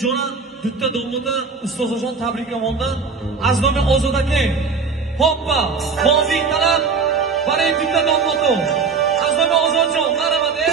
жона дутта домута устозажон табриклавонда аз номи озодакӣ hoppa ҳозӣ talab барои bitta домуту аз номи озодҷон мараваде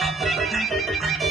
ҳоппа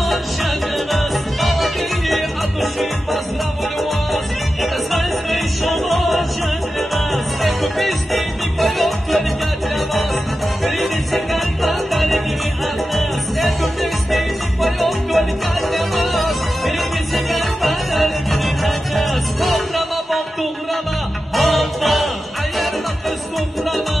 Hoppa, ayarla kız kuframa.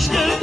aşkın